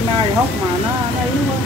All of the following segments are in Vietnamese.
hút mà nó nó yếu quá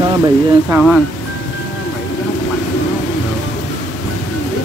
nó bị ờ, sao ha anh Nó bị cái hút mặt nó không được.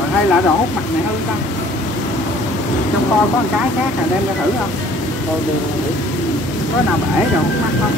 Rồi hay là đồ hút mặt này hơn ta? Trong kho có một cái khác là đem ra thử không? Thôi đi đi có nào bể đồ hút mắt không?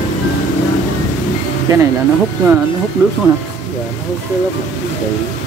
Cái này là nó hút ờ, nó hút nước xuống hả? Giờ nó hút cái lớp mặt chị.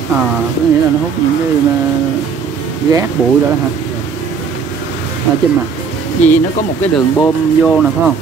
À có nghĩa là nó hút những cái mà rác bụi đó hả? Ở trên mặt vì nó có một cái đường bơm vô nè phải không?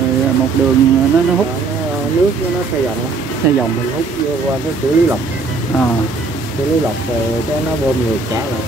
Rồi một đường nó nó hút. Nó, nước nó vòng á. theo dòng. Mình hút vô qua cái xử lý lọc. À. Xử lý lọc rồi cái nó bơm ngược trả lại.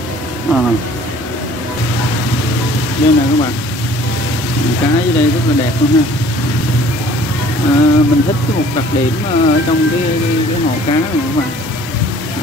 À. Đây nè các bạn. Cá dưới đây rất là đẹp luôn ha. À, mình thích cái một đặc điểm ờ, ở trong cái cái, cái hồ cá này các bạn.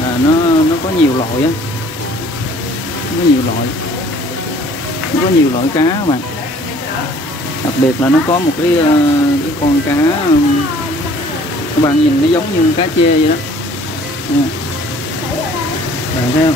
Là nó nó có nhiều loại á. Nó có nhiều loại nó có nhiều loại cá mà. Bạn đặc biệt là nó có một cái ờ, cái con cá các bạn nhìn nó giống như cá chê vậy đó. Ừ. Bạn thấy không?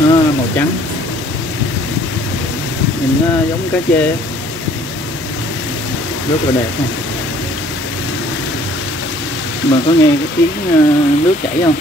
Nó màu trắng. Nhìn nó giống cá chê rất là đẹp này mà có nghe cái tiếng ờ, nước chảy không?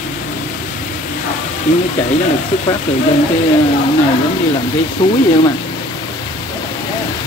Tiếng nó chảy nó được xuất phát từ trên cái ờ, này giống như làm cái suối vậy mà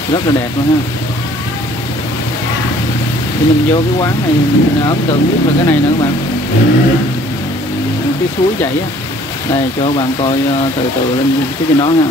rất là đẹp luôn ha. Thì mình vô cái quán này, mình ấn tượng nhất là cái này nữa các bạn. Cái suối chảy á. Đây, cho các bạn coi ờ, từ từ lên cái trên đó ha.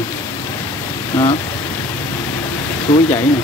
Đó. Suối chảy nè.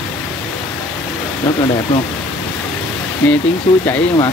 Rất là đẹp luôn. Nghe tiếng suối chảy các bạn.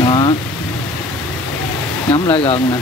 Đó ngắm lại gần nè.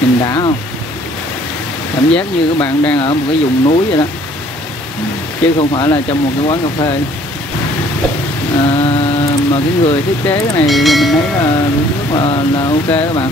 Nhìn đã không? Cảm giác như các bạn đang ở một cái vùng núi vậy đó. Chứ không phải là trong một cái quán cà phê. À, mà cái người thiết kế cái này thì mình thấy là rất là, là ok các bạn.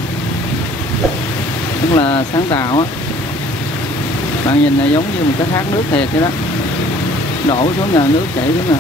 Rất là sáng tạo á. Bạn nhìn này giống như một cái thác nước thiệt vậy đó. Đổ xuống nhà nước chảy xuống nè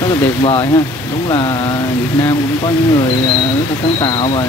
rất là tuyệt vời ha. Đúng là Việt Nam cũng có những người à, rất là sáng tạo và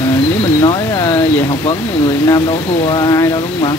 à, nếu mình nói à, về học vấn thì người Việt Nam đâu thua ai đâu đúng không ạ?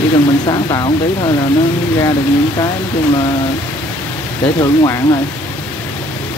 Chỉ cần mình sáng tạo một tí thôi là nó ra được những cái nói chung là để thượng ngoạn rồi.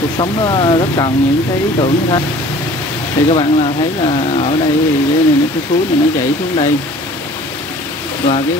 Cuộc sống nó rất cần những cái ý tưởng như thế. Thì các bạn là thấy là ở đây thì cái, này, cái suối này nó chảy xuống đây. Và cái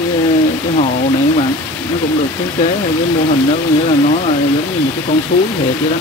cái hồ này các bạn nó cũng được thiết kế theo cái mô hình đó có nghĩa là nó là giống như một cái con suối thiệt vậy đó.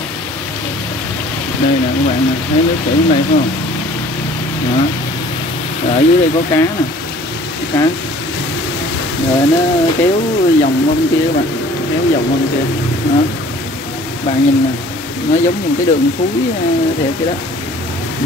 Đây nè các bạn nè thấy nước chảy đây phải không? Đó. Rồi ở dưới đây có cá nè có cá. Rồi nó kéo dòng qua bên kia các bạn kéo dòng qua bên kia. Đó. Bạn nhìn nè nó giống như một cái đường suối ờ, thiệt vậy đó.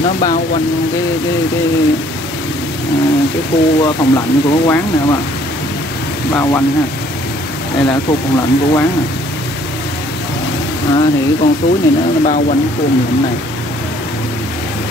Nó bao quanh cái cái cái à, cái khu phòng lạnh của quán nè các bạn. Bao quanh ha đây là khu phòng lạnh của quán này. à, thì cái con suối này nó, nó bao quanh cái khu phòng lạnh này.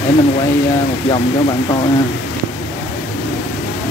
Để mình quay à, một vòng cho các bạn coi ha.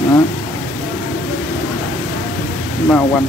Đó. Bao quanh.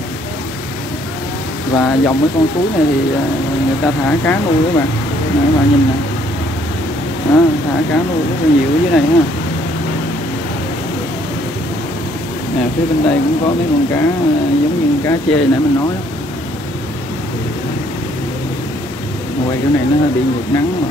Và dòng cái con suối này thì à, người ta thả cá nuôi các bạn. Nè các bạn nhìn nè. Đó, thả cá nuôi rất là nhiều ở dưới này ha. À, phía bên đây cũng có mấy con cá ờ, giống như cá chê nãy mình nói đó. Quay chỗ này nó hơi bị ngược nắng mà.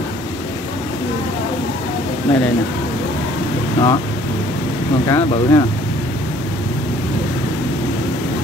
Đây đây nè. Đó. Con cá bự ha.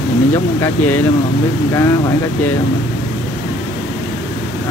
Nhìn nó giống con cá chê đó mà không biết con cá phải cá chê không mà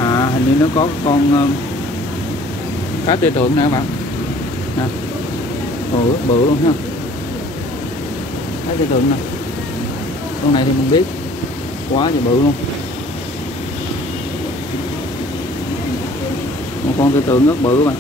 à hình như nó có con ờ, cá tê tượng nè các bạn. Nè. Bự bự luôn ha thấy cái tượng này con này thì mình biết. Quá trời bự luôn. Một con cái tượng rất bự các bạn.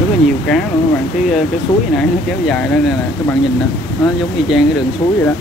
Rất là nhiều cá luôn các bạn. Cái cái suối này nó kéo dài đây nè nè, các bạn nhìn nè. Nó giống như trang cái đường suối vậy đó.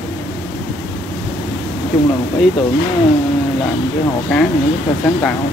Nói chung là một cái ý tưởng ờ, làm cái hồ cá này nó rất là sáng tạo.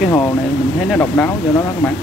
Cái hồ này mình thấy nó độc đáo cho đó đó các bạn.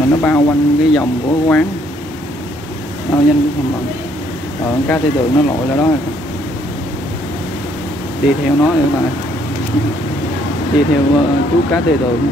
Mà nó bao quanh cái vòng của quán nó nhanh cái phần bằng. Ờ, ở cá tư tượng nó lội ra đó. Rồi đi theo nó nữa mà bạn đi theo uh, chú cá tư tượng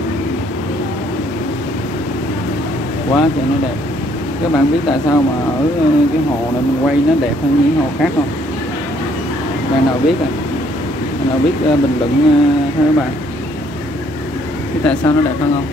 quá trời nó đẹp. Các bạn biết tại sao mà ở ờ, cái hồ này mình quay nó đẹp hơn những hồ khác không? Bạn nào biết à? Bạn nào biết uh, bình luận uh, thôi các bạn? Biết tại sao nó đẹp hơn không?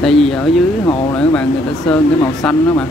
Tại vì ở dưới hồ này các bạn người ta sơn cái màu xanh đó mà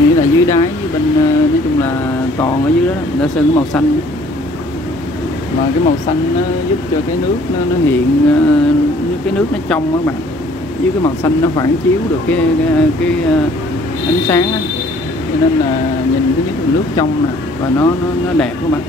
nghĩa là dưới đáy dưới bên ờ, nói chung là toàn ở dưới đó người ta sơn cái màu xanh. Mà cái màu xanh nó giúp cho cái nước nó, nó hiện ờ, cái nước nó trong đó các bạn. Dưới cái màu xanh nó phản chiếu được cái cái, cái ờ, ánh sáng á. Cho nên là nhìn thứ nhất là nước trong nè và nó nó nó đẹp các bạn.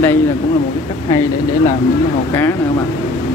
Đây là cũng là một cái cách hay để để làm những cái hồ cá nữa các bạn.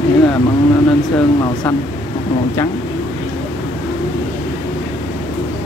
Nghĩa là măng nên sơn màu xanh hoặc màu trắng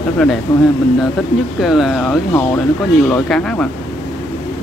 rất là đẹp luôn ha. Mình à, thích nhất à, là ở cái hồ này nó có nhiều loại cá mà.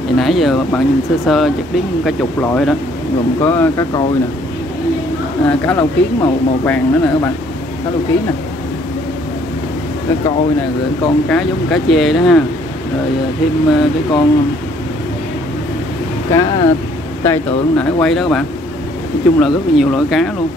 Thì nãy giờ bạn nhìn sơ sơ chắc đến cả chục loại đó gồm có cá coi nè à, cá lau kiến màu màu vàng nữa nè các bạn cá lau kiến nè cá coi nè rồi con cá giống cá chê đó ha. Rồi à, thêm cái con cá tai tượng nãy quay đó các bạn. Nói chung là rất là nhiều loại cá luôn.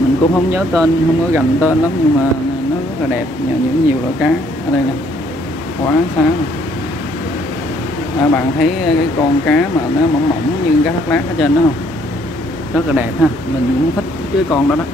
Mình cũng không nhớ tên không có gành tên lắm nhưng mà nó rất là đẹp nhờ những nhiều loại cá. Ở đây nè quá xá à, bạn thấy cái con cá mà nó mỏng mỏng như cá thác lát ở trên đó không? Rất là đẹp ha mình cũng thích cái con đó đó.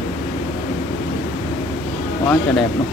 Quá trời đẹp luôn.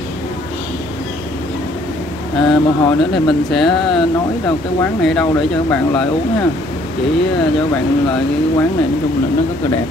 À, một hồi nữa thì mình sẽ nói đâu cái quán này đâu để cho các bạn lại uống ha. Chỉ à, cho các bạn lại cái quán này nói chung là nó rất là đẹp.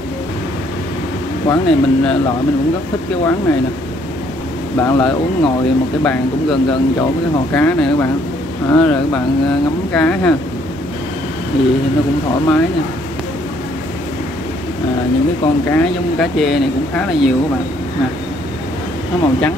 Quán này mình à, loại mình cũng rất thích cái quán này nè bạn lại uống ngồi một cái bàn cũng gần gần chỗ cái hồ cá này các bạn. Đó, rồi các bạn à, ngắm cá ha. Thì nó cũng thoải mái nha. À, những cái con cá giống cá chê này cũng khá là nhiều các bạn. Nè nó màu trắng.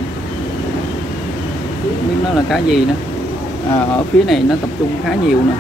Không biết nó là cá gì nữa. À, ở phía này nó tập trung khá nhiều nè.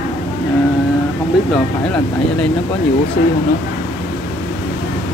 À, không biết rồi phải là tại ở đây nó có nhiều oxy không nữa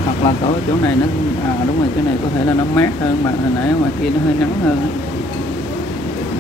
hoặc là ở chỗ này nó à đúng rồi cái này có thể là nó mát hơn mà hồi nãy ngoài kia nó hơi nắng hơn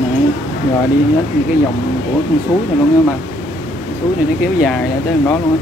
Đấy, rồi đi hết những cái dòng của con suối này luôn nha bạn suối này nó kéo dài lại tới đằng đó luôn á.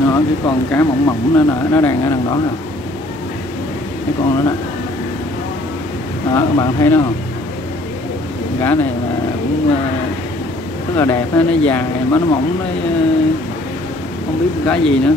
Nó cái con cá mỏng mỏng nó nó, nó đang ở đằng đó nè. Cái con đó nè. Đó các bạn thấy nó không? Cá này là cũng ờ, rất là đẹp nó dài mà nó mỏng nó ờ, không biết cá gì nữa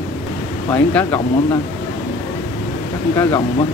phải cá gồng không ta? Chắc con cá gồng quá.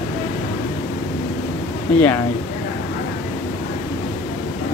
Nó dài.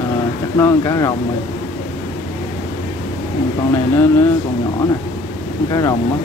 À, chắc nó con cá rồng rồi con này nó, nó còn nhỏ nè. Con cá rồng á.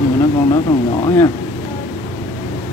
Nhưng mà nó con nó còn nhỏ nha.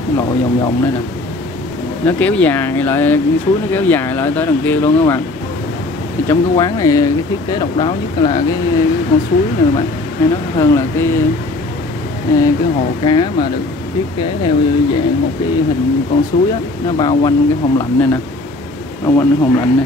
Nó lội vòng vòng đây nè. Nó kéo dài lại suối nó kéo dài lại tới đằng kia luôn các bạn. Thì trong cái quán này cái thiết kế độc đáo nhất là cái, cái con suối này các bạn. Hay nó hơn là cái cái hồ cá mà được thiết kế theo dạng một cái hình con suối á nó bao quanh cái phòng lạnh này nè bao quanh cái phòng lạnh này.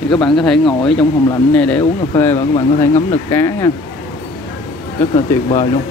Thì các bạn có thể ngồi trong phòng lạnh này để uống cà phê và các bạn có thể ngắm được cá ha. Rất là tuyệt vời luôn.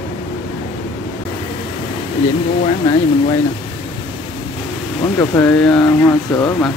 Điểm của quán nãy giờ mình quay nè. Quán cà phê à, hoa sữa mà.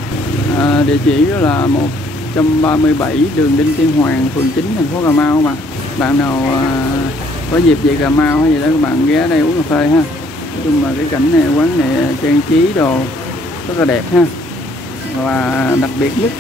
À, địa chỉ đó là 137 đường Đinh Tiên Hoàng phường 9 thành phố Cà Mau mà. Bạn nào à, có dịp về Cà Mau hay gì đó các bạn ghé đây uống cà phê ha. Nói chung là cái cảnh này quán này trang trí đồ rất là đẹp ha. Và đặc biệt nhất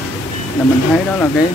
là mình thấy đó là cái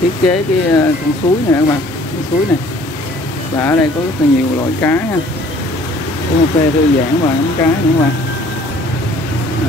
thiết kế cái ờ, con suối này các bạn cái suối này. Và ở đây có rất là nhiều loại cá ha. Uống cà phê thư giãn và ngắm cá nữa các bạn.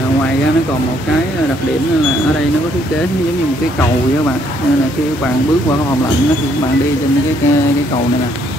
À, ngoài ra nó còn một cái đặc điểm là ở đây nó có thiết kế giống như một cái cầu vậy các bạn. Nên là khi các bạn bước qua cái phòng lạnh đó, thì các bạn đi trên cái cái, cái cầu này nè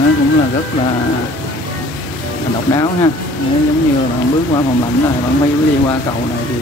nó cũng là rất là độc đáo ha. Nó giống như bạn bước qua phòng lạnh này, bạn bay đi qua cầu này thì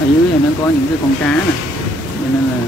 ở dưới này nó có những cái con cá nè. Cho nên là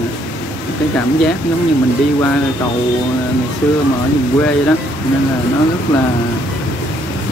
cái cảm giác giống như mình đi qua cầu à, ngày xưa mà ở vùng quê vậy đó. Nên là nó rất là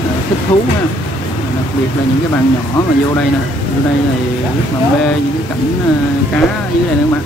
à, thích thú ha. Đặc biệt là những cái bạn nhỏ mà vô đây nè. Vô đây thì rất là mê những cái cảnh à, cá dưới đây nữa mà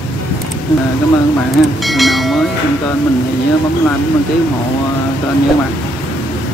à, cảm ơn các bạn ha. Mình nào mới trên kênh mình thì nhớ bấm like bấm đăng ký ủng hộ à, kênh nha các bạn.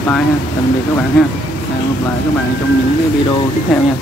Bye ha. Tạm biệt các bạn ha. Hẹn gặp lại các bạn trong những cái video tiếp theo nha.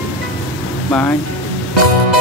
Bye.